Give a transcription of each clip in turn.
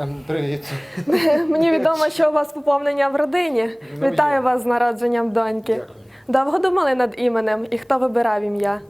Ем, Привіт. мені відомо, що у вас поповнення в родині. Ну, Вітаю є. вас з народженням доньки. Дякую. Довго думали над іменем і хто вибирав ім'я?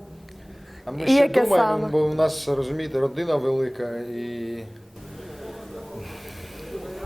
А ми І ще яке думаємо, саме? бо у нас, розумієте, родина велика і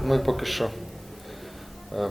ми поки що. Е,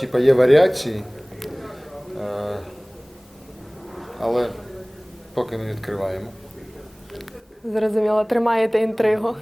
типа є варіації, е, але поки не відкриваємо. Зрозуміло, тримаєте інтригу.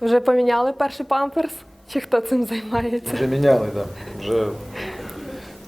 Вже поміняли перший памперс? Чи хто цим займається? Вже міняли, так. Вже,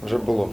вже було.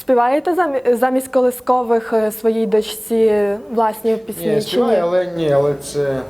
Співаєте замі- замість колискових е, своїй дочці власні пісні? Ні, чи співаю, ні? але ні, але це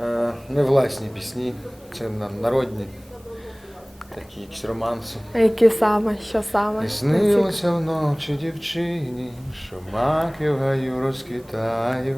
е, не власні пісні, це на- народні, такі якісь романси. А Які саме? Що саме? І снилося вночі дівчині, що маки в гаю розквітають,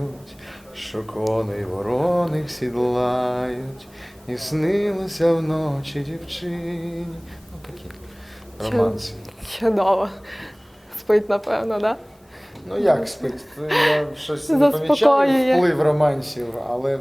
що коней вороних сідлають. І снилося вночі дівчині. Ну такі романси. Чудово. Спить, напевно, так? Да? Ну як спить? Я щось не помічаю вплив романсів, але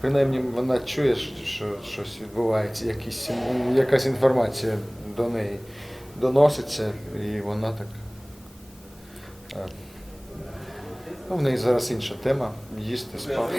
принаймні вона чує, що щось відбувається, якісь, якась інформація до неї доноситься, і вона так. Ну, в неї зараз інша тема їсти, спати.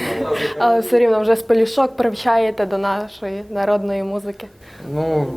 Але все рівно вже з пелюшок привчаєте до нашої народної музики. Ну,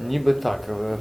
ніби так, але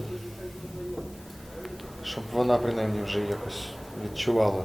щоб вона принаймні вже якось відчувала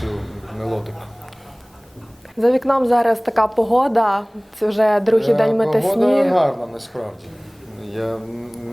цю мелодику. За вікном зараз така погода, це вже другий Е, день мете Погода гарна насправді. Я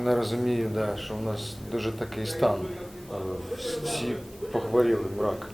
не розумію, да, що в нас дуже такий стан. Е, Всі похворіли мрак.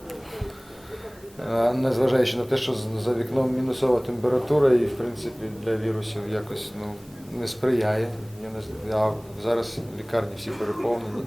Е, Незважаючи на те, що за вікном мінусова температура і в принципі для вірусів якось ну, не сприяє. Я не а зараз лікарні всі переповнені.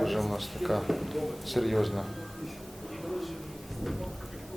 Дуже в нас така серйозна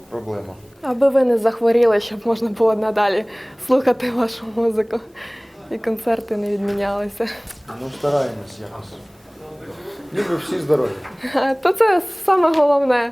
проблема. Аби ви не захворіли, щоб можна було надалі слухати вашу музику і концерти не відмінялися. Ну, стараємось якось. Ніби всі здорові. То це саме головне.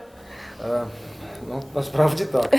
Е, ну, насправді так.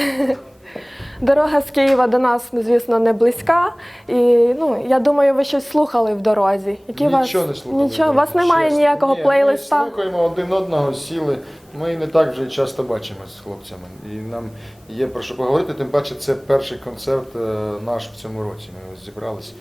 Дорога з Києва до нас, звісно, не близька. І ну, я думаю, ви щось слухали в дорозі. Які Нічого вас... не слухали. Нічого, у вас Чесно. немає ніякого Ні, плейлиста. Ми слухаємо один одного, сіли. Ми не так вже часто бачимося з хлопцями. І нам є про що поговорити. Тим паче, це перший концерт е, наш в цьому році. Ми ось зібрались,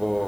бо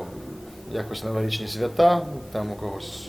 якось новорічні свята, там у когось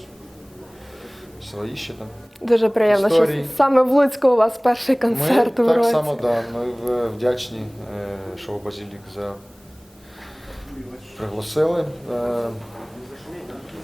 ще там. Дуже приємно, Історії. що саме в Луцьку у вас перший концерт ми так році. само да, ми вдячні е, шоу Базілік за пригласили. Е,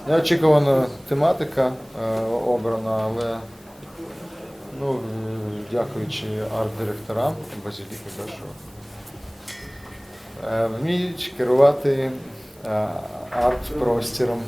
Неочікувана тематика е, обрана, але ну, е, дякуючи арт-директорам Базіліки, да, що е, вміють керувати е, арт-простіром.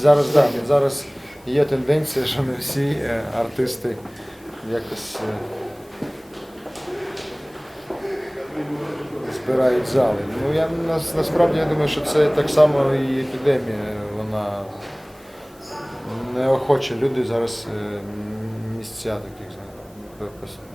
Зараз, да, зараз є тенденція, що не всі е, артисти якось е, збирають зали. Ну я насправді я думаю, що це так само і епідемія. Вона неохоче люди зараз е, місця таких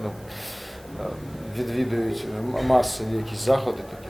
ну, відвідують масові якісь заходи, такі.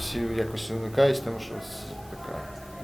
Всі якось уникають, тому що це така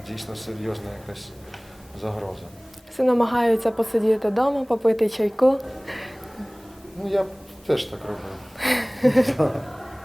дійсно серйозна якась загроза. Всі намагаються посидіти вдома, попити чайку. Ну я теж так роблю.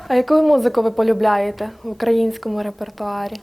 А яку музику ви полюбляєте в українському репертуарі?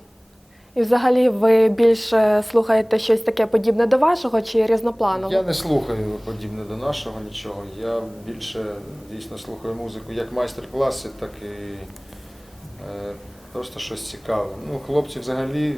І взагалі ви більше слухаєте щось таке подібне до вашого чи різнопланове? Я не слухаю подібне до нашого нічого. Я більше дійсно слухаю музику як майстер-класи, так і е, просто щось цікаве. Ну, хлопці взагалі,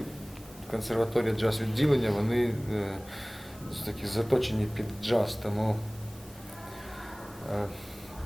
консерваторія джаз відділення, вони е, такі заточені під джаз, тому е,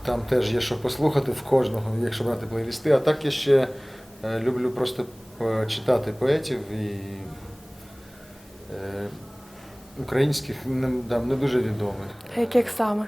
там теж є що послухати в кожного, якщо брати плейлісти. А так я ще е, люблю просто е, читати поетів і українських не, дуже відомих. А Яких саме?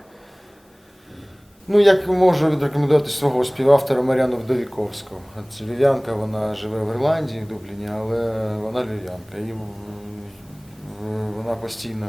Ну, як можу відрекомендувати свого співавтора Мар'яну Вдовіковську. Це львів'янка, вона живе в Ірландії, в Дубліні, але вона львів'янка. І вона постійно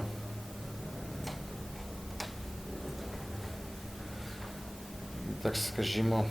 так скажімо,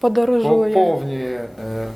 Подорожує. поповнює е,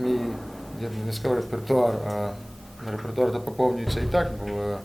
мій, я б не сказав репертуар, а репертуар то поповнюється і так, бо е,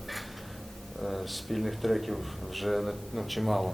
спільних треків вже не- ну, чимало.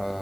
Е,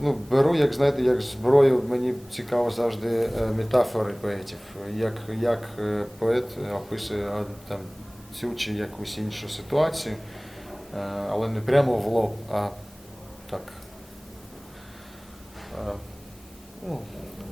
ну, беру, як знаєте, як зброю, мені цікаво завжди е, метафори поетів, як, як е, поет описує там, цю чи якусь іншу ситуацію, е, але не прямо в лоб, а так. е, Ну,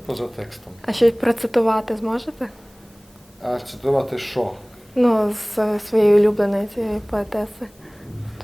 поза текстом. А щось процитувати зможете? А цитувати що? Ну, з своєї улюбленої цієї поетеси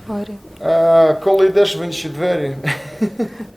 творів. Е, коли йдеш в інші двері,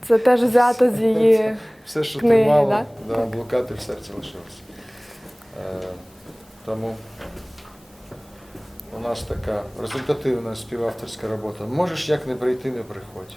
Це теж взято з її. все, що Книги, ти мала, да? да, блукати в серці лишилося. Е, тому у нас така результативна співавторська робота. Можеш як не прийти, не приходь.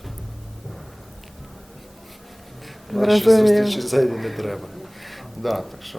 Наші зустрічі зайві не треба. Да, так що.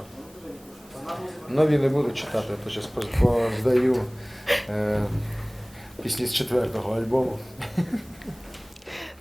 Нові не буду читати, а то зараз поздаю е, пісні з четвертого альбому.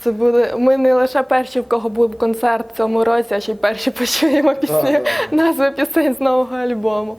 Це буде. Ми не лише перші, в кого був концерт в цьому році, а ще й перші почуємо пісні, Так, назви пісень з нового альбому.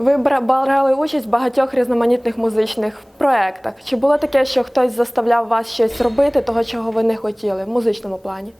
Ви брали участь в багатьох різноманітних музичних проєктах. Чи було таке, що хтось заставляв вас щось робити, того, чого ви не хотіли в музичному плані?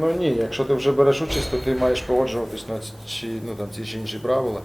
Ну ні, якщо ти вже береш участь, то ти маєш погоджуватись на ці, ну, там, ці чи інші правила.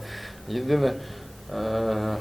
Єдине, е-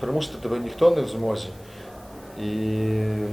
примусити тебе ніхто не в змозі. І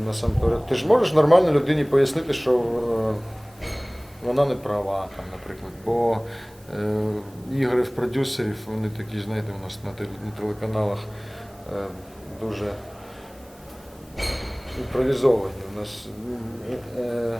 насамперед, ти ж можеш нормально людині пояснити, що е, вона не права, там, наприклад. Бо е, ігри в продюсерів, вони такі, знаєте, у нас на, теле- на телеканалах е, дуже імпровізовані. У нас е,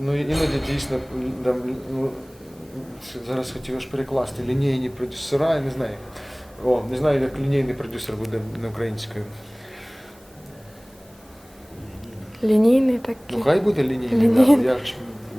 ну іноді дійсно там, ну, зараз хотів аж перекласти лінійні продюсера, я не знаю. О, не знаю, як лінійний продюсер буде на українською. Лінійний такий. Ну хай буде лінійний, Лінійний. да, я, ж-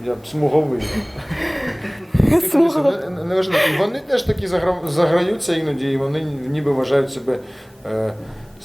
я смуговий. Смуговий. Не- не важливо. Вони теж такі загра- заграються іноді, і вони ніби вважають себе. Е,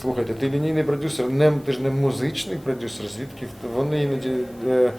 слухайте, ти лінійний продюсер, не, ти ж не музичний продюсер, звідки вони іноді е,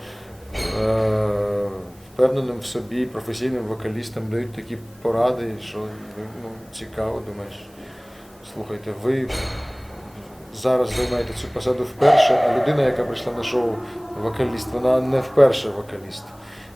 е, впевненим в собі, професійним вокалістам дають такі поради, що ну, цікаво, думаєш. Слухайте, ви зараз займаєте цю посаду вперше, а людина, яка прийшла на шоу вокаліст, вона не вперше вокаліст.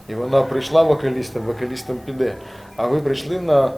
І вона прийшла вокалістом, вокалістом піде. А ви прийшли на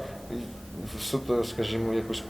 суто, скажімо, якусь,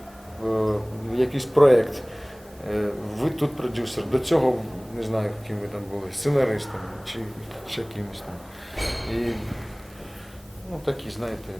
е, якийсь проєкт. Е, Ви тут продюсер. До цього не знаю, ким ви там були, сценаристом чи ще кимось там. І ну такі, знаєте,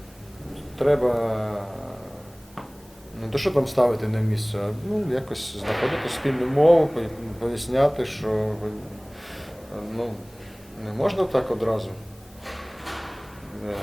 треба Ну, то що там ставити на місце? А, Ну, якось знаходити спільну мову, поясняти, що ну, не можна так одразу. Е,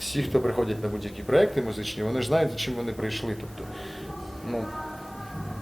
Всі, хто приходять на будь-які проекти музичні, вони ж знають, за чим вони прийшли. Тобто, ну,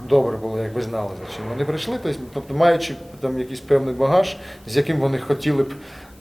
добре було, якби знали, за чим вони прийшли, тобто, тобто маючи там якийсь певний багаж, з яким вони хотіли б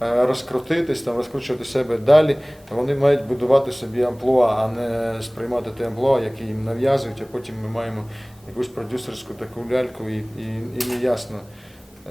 е, розкрутитись, там, розкручувати себе далі, вони мають будувати собі амплуа, а не сприймати те амплуа, яке їм нав'язують, а потім ми маємо якусь продюсерську таку ляльку і, і, і не ясно,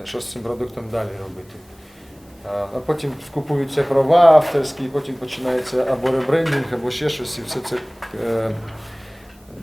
е, що з цим продуктом далі робити. А а потім скупуються права авторські, і потім починається або ребрендінг, або ще щось, і все це. е,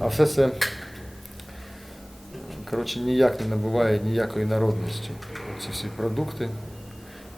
А все це коротше, ніяк не набуває ніякої народності. Ці всі продукти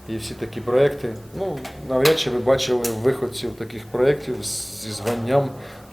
і всі такі проекти. Ну, навряд чи ви бачили виходців таких проєктів зі званням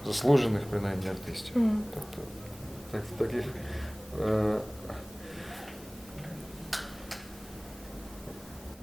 заслужених, принаймні, артистів. Mm. Тобто так, таких. Е,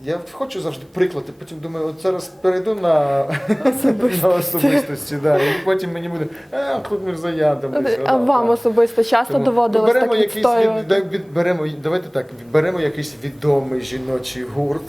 я хочу завжди приклади, потім думаю, от зараз перейду на Особистості. на особистості, да, і потім мені буде, а тут Мірзаян там. десь, А вам да». особисто часто Тому доводилось беремо якийсь від, відстоювати? да- від- беремо, давайте так, беремо якийсь відомий жіночий гурт,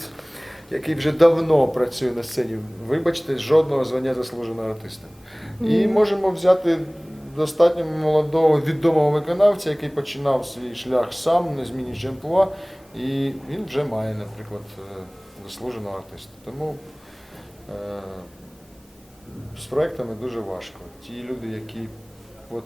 який вже давно працює на сцені. Вибачте, жодного звання заслуженого артиста. І можемо взяти достатньо молодого відомого виконавця, який починав свій шлях сам, не змінюючи амплуа, і він вже має, наприклад, е, заслуженого артиста. Тому е, з проектами дуже важко. Ті люди, які от,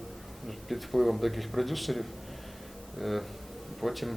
під впливом таких продюсерів, е, потім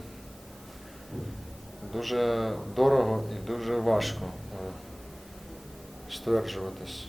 дуже дорого і дуже важко е, стверджуватись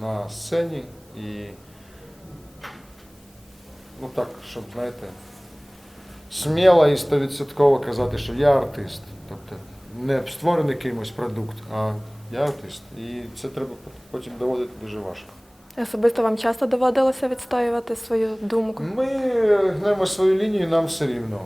на сцені і ну так, щоб, знаєте, сміло і стовідсотково казати, що я артист. Тобто не створений кимось продукт, а я артист. І це треба потім доводити дуже важко. Особисто вам часто доводилося відстоювати свою думку? Ми гнемо свою лінію, нам все рівно.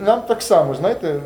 Нам так само, знаєте,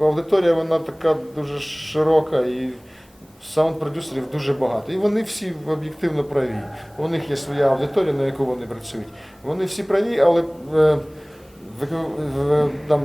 аудиторія вона така дуже широка і саунд-продюсерів дуже багато. І вони всі об'єктивно праві. У них є своя аудиторія, на яку вони працюють. Вони всі праві, але е, там,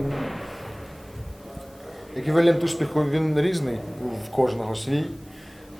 еквівалент успіху він різний в кожного свій.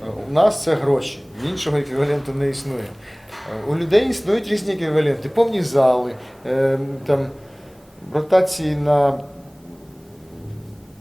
Е, У нас це гроші, іншого еквіваленту не існує. Е, У людей існують різні еквіваленти, повні зали, е, там, ротації на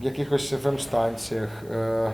якихось FM-станціях, е,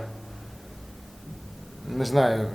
не знаю,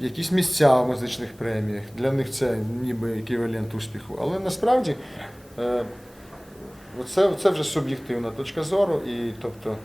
якісь місця в музичних преміях. Для них це ніби еквівалент успіху. Але насправді е, це, це вже суб'єктивна точка зору, і тобто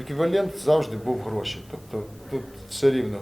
еквівалент завжди був гроші. Тобто тут все рівно.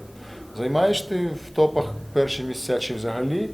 Займаєш ти в топах перші місця чи взагалі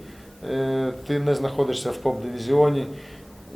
е, ти не знаходишся в поп-дивізіоні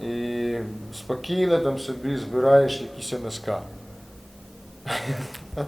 і спокійно там собі збираєш якісь НСК.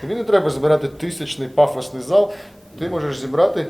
Тобі не треба збирати тисячний пафосний зал, ти можеш зібрати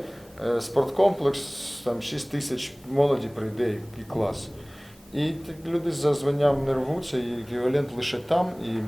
е, спорткомплекс, там 6 тисяч молоді прийде і- клас. І люди за званням не рвуться, і еквівалент лише там, і е,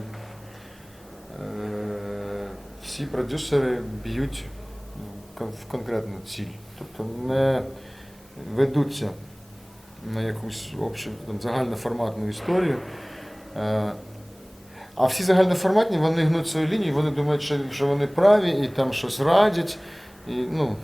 всі продюсери б'ють в конкретну ціль. Тобто не ведуться на якусь общу там, загальноформатну історію. Е, А всі загальноформатні, вони гнуть свою лінію, вони думають, що, що вони праві і там щось радять. І, ну,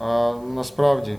а насправді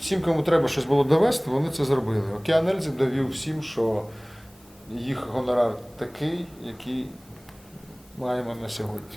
всім, кому треба щось було довести, вони це зробили. Океан Ельзи довів всім, що їх гонорар такий, який маємо на сьогодні.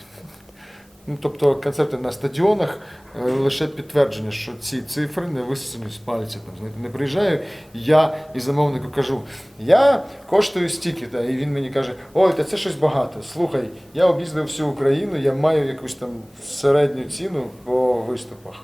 Ну, тобто концерти на стадіонах е, лише підтвердження, що ці цифри не висосані з пальця. Там, знаєте, не приїжджаю, я і замовнику кажу, я коштую стільки, та, і він мені каже, ой, та це щось багато. Слухай, я об'їздив всю Україну, я маю якусь там середню ціну по виступах.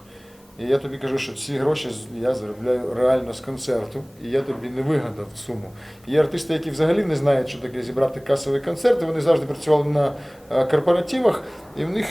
І я тобі кажу, що ці гроші я заробляю реально з концерту, і я тобі не вигадав суму. Є артисти, які взагалі не знають, що таке зібрати касовий концерт, і вони завжди працювали на е, корпоративах, і в них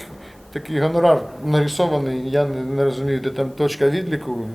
такий гонорар нарисований, я не, не розумію, де там точка відліку,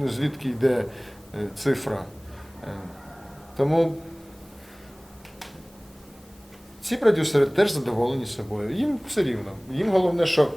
ну, звідки йде е, цифра. Е, Тому ці продюсери теж задоволені собою. Їм все рівно. Їм головне, що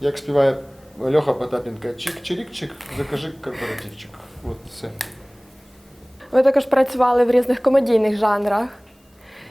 як співає Льоха Потапенко, чик-чирік-чик, закажи корпоративчик. От все. Ви також працювали в різних комедійних жанрах.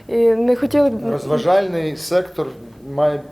І не хотіли б Розважальний сектор має.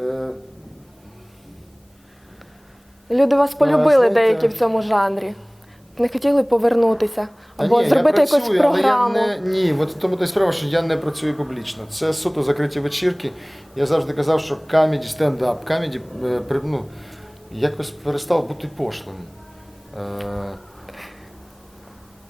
Е, люди вас полюбили знаєте- деякі в цьому жанрі. Не хотіли повернутися Та або ні, я зробити якусь працюю, але програму. Я не, ні, от в тому то й справа, що я не працюю публічно. Це суто закриті вечірки. Я завжди казав, що камеді, стендап, камеді ну, якось перестав бути пошлим. Е,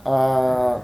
а,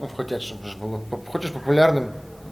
ну, хотять, щоб ж було. Хочеш популярним,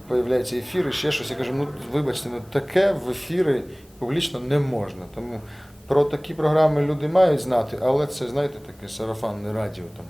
появляються ефіри, ще щось. Я кажу, ну вибачте, ну таке в ефіри публічно не можна. Тому про такі програми люди мають знати, але це, знаєте, таке сарафанне радіо там.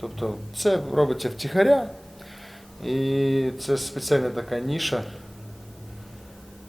Тобто це робиться втіхаря, і це спеціальна така ніша.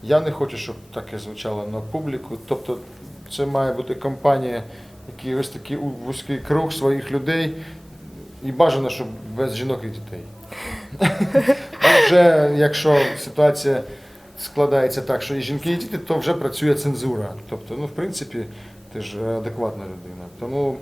Я не хочу, щоб таке звучало на публіку. Тобто це має бути компанія, якийсь такий у- вузький круг своїх людей, і бажано, щоб без жінок і дітей. А вже якщо ситуація складається так, що і жінки, і діти, то вже працює цензура. Тобто, ну, в принципі, ти ж адекватна людина. Тому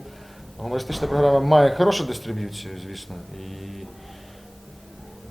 гумористична програма має хорошу дистриб'юцію, звісно, і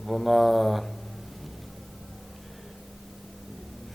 вона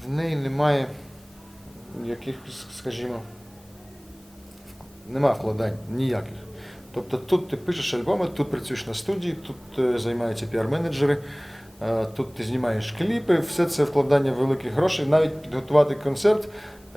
в неї немає якихось, скажімо, нема вкладань ніяких. Тобто тут ти пишеш альбоми, тут працюєш на студії, тут е, займаються піар-менеджери, Е, Тут ти знімаєш кліпи, все це вкладання великих грошей, навіть підготувати концерт,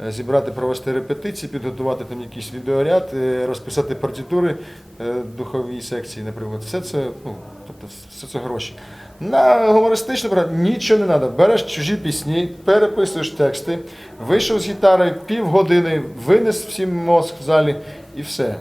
е, зібрати, провести репетиції, підготувати там якийсь відеоряд, розписати партитури е, духовій секції, наприклад. Все це, ну, тобто, все це гроші. На гумористичну програму нічого не треба. Береш чужі пісні, переписуєш тексти, вийшов з гітарою півгодини, винес всім мозк в залі і все.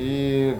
І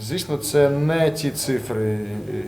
звісно, це не ті цифри е,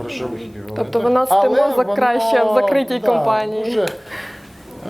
грошових ігор. Тобто виносити мозок краще в закритій компанії. Дуже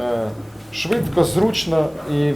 е, швидко, зручно і,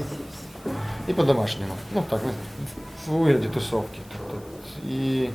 і по-домашньому. Ну так, в вигляді тусовки. Тобто, і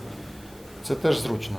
це теж зручно.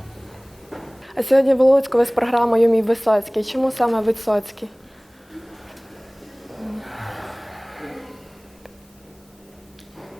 А сьогодні в Луцьку ви з програмою Мій Висоцький. Чому саме Висоцький?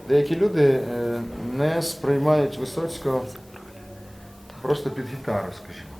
Деякі люди е, не сприймають Висоцького просто під гітару, скажімо.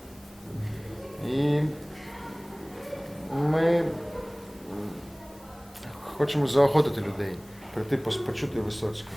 І ми хочемо заохотити людей, прийти почути Висоцького.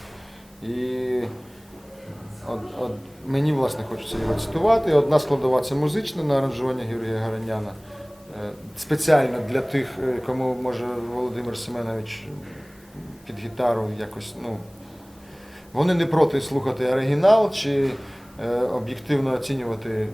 І от, от мені, власне, хочеться його цитувати. Одна складова це музична на аранжування Георгія Гараняна. Е, Спеціально для тих, е, кому може Володимир Семенович під гітару якось, ну, вони не проти слухати оригінал чи е, об'єктивно оцінювати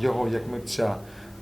його як митця.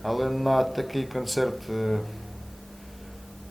Але на такий концерт,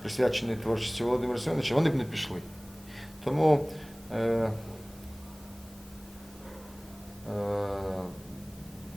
присвячений творчості Володимира Семеновича, вони б не пішли. Тому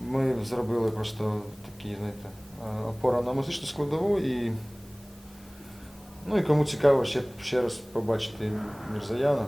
ми зробили просто такі, знаєте, е, опора на музичну складову і Ну і кому цікаво ще, ще раз побачити Мірзаяна.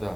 Да.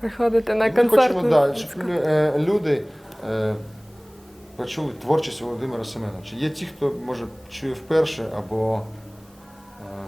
Приходити на Ми концерт. хочемо, да, щоб е, люди е, почули творчість Володимира Семеновича. Є ті, хто може чує вперше, або е,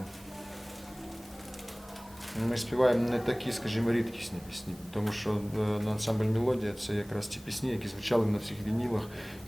ми співаємо не такі, скажімо, рідкісні пісні, тому що е, на ансамбль мелодія це якраз ті пісні, які звучали на всіх вінілах,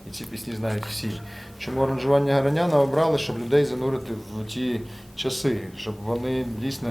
і ці пісні знають всі. Чому аранжування Гараняна обрали, щоб людей занурити в ті часи, щоб вони дійсно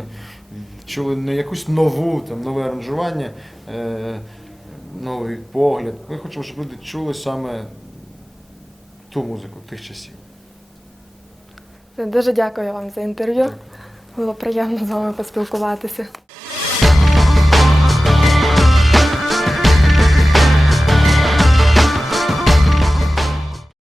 чули не якусь нову, там, нове аранжування, е, новий погляд. Ми хочемо, щоб люди чули саме ту музику тих часів. Дуже дякую вам за інтерв'ю. Було приємно з вами поспілкуватися.